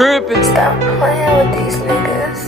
tripping. Stop playing with these niggas.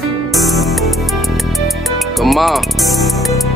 Come on.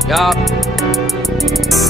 Y'all.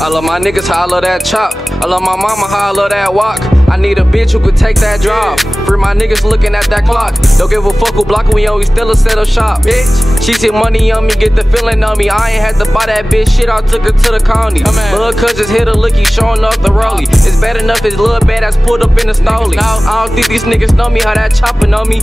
I love my niggas how I love that chop. I love my mama how I love that walk. I need a bitch who could take that drop. Free my niggas looking at that clock. Don't give a fuck who block we always still a set up shop. Bitch, she said money on me, get the feeling on me. I ain't had to buy that bitch shit, I took her to the county. Little cousins hit a licky, showing off the rollie. It's bad enough his little bad ass pulled up in the stoley. I don't think these niggas know me how that chopping on me.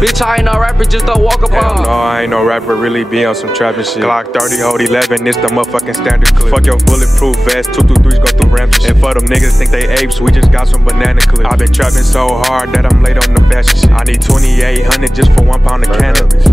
Bitch, I ain't no rapper, just don't walk up Hell on me. no, I ain't no rapper, really be on some trapping shit. Glock 30, hold 11, it's the motherfucking standard clip. Fuck your bulletproof vest, 223s go through ramps and shit. And for them niggas think they apes, we just got some banana clips. i been trapping so hard that I'm late on the fashion shit. I need 2800 just for one pound of cannabis.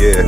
Yeah,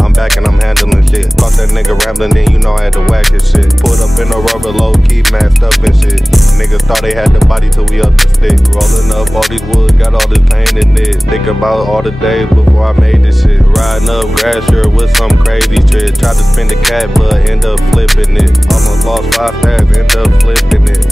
I'm back and I'm handling shit. Caught that nigga rambling, then you know I had to whack his shit. Pulled up in a rubber low key, masked up and shit. Niggas thought they had the body till we up the stick. Rolling up all these woods, got all this pain in it. Think about all the days before I made this shit. Riding up grass shirt with some crazy shit. Tried to spin the cat, but end up flipping it. Almost lost five stacks, end up flipping it.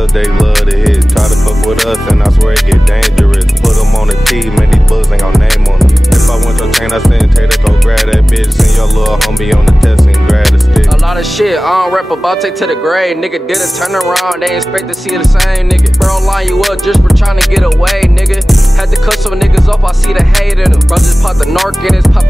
Cause they love to hit. Try to fuck with us and I swear it get dangerous. Put them on the T, man, these ain't got name on. If I want your chain, I send to go grab that bitch. Send your little homie on the test and grab the stick. A lot of shit, I don't rap about take to the grave. Nigga did a turnaround, they expect to see the same nigga. Bro, line you up just for trying to get away, nigga. Had to cut some niggas off, I see the hate in them. Bro, just pop the narc in his pop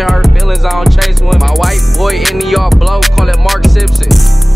her feelings, I don't chase one. My white boy in the yard blow, call it Mark Simpson.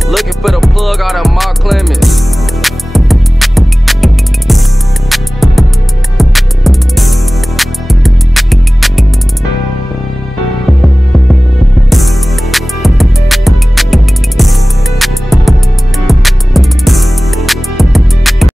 Looking for the plug out of my